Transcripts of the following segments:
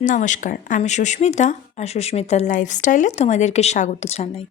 নমস্কার, আমি সুস্মিতা আর সুস্মিতার লাইফস্টাইলে তোমাদেরকে স্বাগত জানাই।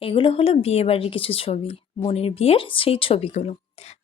এগুলো হলো বিয়েবাড়ির কিছু ছবি, বোনের বিয়ের সেই ছবিগুলো,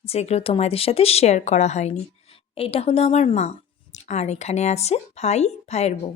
যেগুলো তোমাদের সাথে শেয়ার করা হয়নি। এইটা হলো আমার মা আর এখানে আছে ভাই, ভাইয়ের বউ।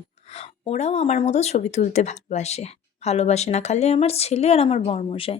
ওরাও আমার মতো ছবি তুলতে ভালোবাসে। ভালোবাসে না খালি আমার ছেলে আর আমার বরমশাই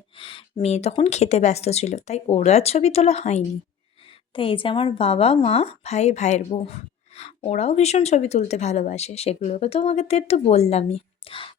মেয়ে তখন খেতে ব্যস্ত ছিল, তাই ওরা ছবি তোলা হয়নি। তাই এই যে আমার বাবা, মা, ভাই, ভাইয়ের বউ। ওরাও ভীষণ ছবি তুলতে ভালোবাসে, সেগুলোকে তো আমাদের তো বললামই।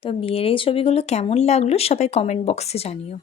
তো বিয়ের এই ছবিগুলো কেমন লাগল সবাই কমেন্ট বক্সে জানিও।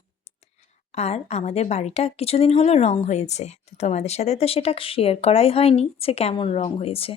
আর আমাদের বাড়িটা কিছুদিন হলো রং হয়েছে, তো তোমাদের সাথে তো সেটা শেয়ার করাই হয়নি যে কেমন রং হয়েছে।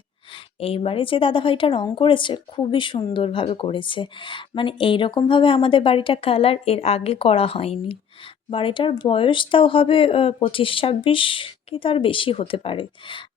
এইবারে যে দাদাভাইটা রং করেছে, খুবই সুন্দরভাবে করেছে। মানে এই রকমভাবে আমাদের বাড়িটা কালারের আগে করা হয়নি। বাড়িটার বয়স তাও হবে পঁচিশ ছাব্বিশ কি তার বেশি হতে পারে?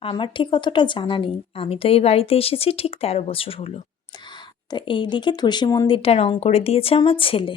আমার ঠিক অতটা জানা নেই। আমি তো এই বাড়িতে এসেছি, ঠিক তেরো বছর হলো। তো এই দিকে তুলসী মন্দিরটা রং করে দিয়েছে আমার ছেলে।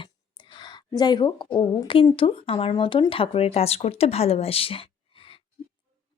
যাই হোক, ও কিন্তু আমার মতন ঠাকুরের কাজ করতে ভালোবাসে।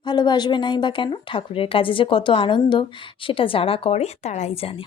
ভালোবাসবে নাই বা কেন? ঠাকুরের কাজে যে কত আনন্দ, সেটা যারা করে তারাই জানে।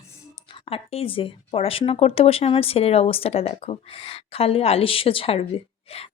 আর এই যে, পড়াশোনা করতে বসে আমার ছেলের অবস্থাটা দেখো। খালি আলিস্য ছাড়বে।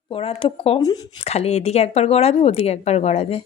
পড়া তো কম, খালি এদিকে একবার গড়াবে, ওদিকে একবার গড়াবে।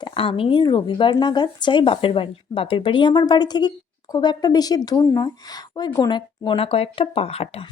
তা আমি রবিবার নাগাদ যাই বাপের বাড়ি। বাপের বাড়ি আমার বাড়ি থেকে খুব একটা বেশি দূর নয়, ওই গোনা গোনা কয়েকটা পা হাঁটা।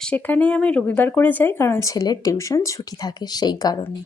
সেখানে আমি রবিবার করে যাই, কারণ ছেলের টিউশন ছুটি থাকে সেই কারণে।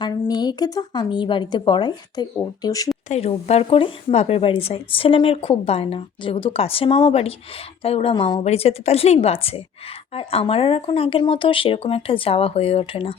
আর মেয়েকে তো আমিই বাড়িতে পড়াই, তাই ওর টিউশন। তাই রোববার করে বাপের বাড়ি যাই। ছেলে মেয়ের খুব বায়না যেহেতু কাছে মামা বাড়ি, তাই ওরা মামা বাড়ি যেতে পারলেই বাঁচে। আর আমার আর এখন আগের মতো সেরকম একটা যাওয়া হয়ে ওঠে না,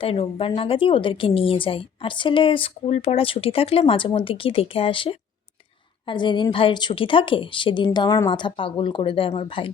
তাই রোববার নাগাদই ওদেরকে নিয়ে যাই। আর ছেলে স্কুল পড়া ছুটি থাকলে মাঝে মধ্যে গিয়ে দেখে আসে। আর যেদিন ভাইয়ের ছুটি থাকে, সেদিন তো আমার মাথা পাগল করে দেয় আমার ভাই।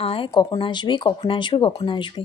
আয়, কখন আসবি কখন আসবি কখন আসবি।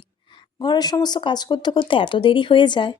ঘরের সমস্ত কাজ করতে করতে এত দেরি হয়ে যায়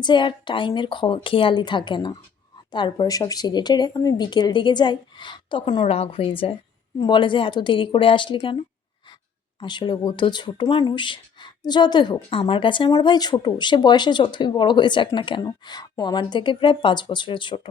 যে আর টাইমের খেয়ালই থাকে না। তারপরে সব সেরে টেরে আমি বিকেল দিকে যাই তখন ও রাগ হয়ে যায়। বলে যে, এত দেরি করে আসলি কেন? আসলে ও তো ছোটো মানুষ। যতই হোক, আমার কাছে আমার ভাই ছোট, সে বয়সে যতই বড় হয়ে যাক না কেন, ও আমার থেকে প্রায় পাঁচ বছরের ছোট।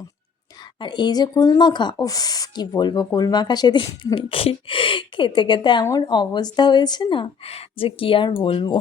আর এই যে কুলমাখা, উফ, কি বলব, কুলমাখা সেদিন খেতে খেতে এমন অবস্থা হয়েছে না যে, কি আর বলব।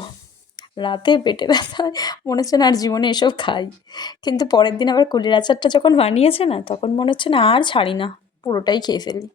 রাতে পেটে ব্যথা হয়, মনে হচ্ছে না আর জীবনে এসব খাই। কিন্তু পরের দিন আবার কুলের আচারটা যখন বানিয়েছে না, তখন মনে হচ্ছে না আর ছাড়ি না, পুরোটাই খেয়ে ফেলি।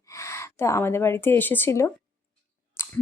তা আমাদের বাড়িতে এসেছিল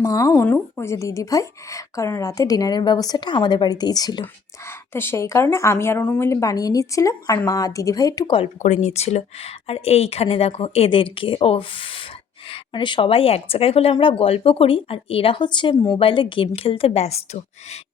মা, অনু, ওই যে দিদিভাই কারণ রাতে ডিনারের ব্যবস্থাটা আমাদের বাড়িতেই ছিল। তা সেই কারণে আমি আর অনু মিলে বানিয়ে নিচ্ছিলাম, আর মা আর দিদিভাই একটু গল্প করে নিচ্ছিল। আর এইখানে দেখো এদেরকে, ওফ মানে সবাই এক জায়গায় হলে আমরা গল্প করি আর এরা হচ্ছে মোবাইলে গেম খেলতে ব্যস্ত।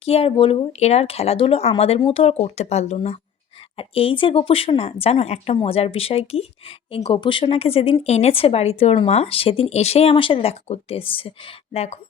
কি আর বলব? এরা আর খেলাধুলো আমাদের মতো আর করতে পারল না। আর এই যে গোপুসোনা জানো একটা মজার বিষয় কি? এই গোপুসোনাকে যেদিন এনেছে বাড়িতে ওর মা, সেদিন এসেই আমার সাথে দেখা করতে এসছে। দেখো